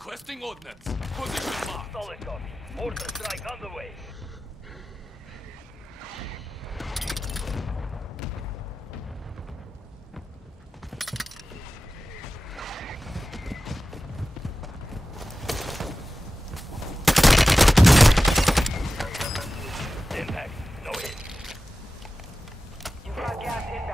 Requesting ordnance. Position marked. Solid copy. Mortar strike underway.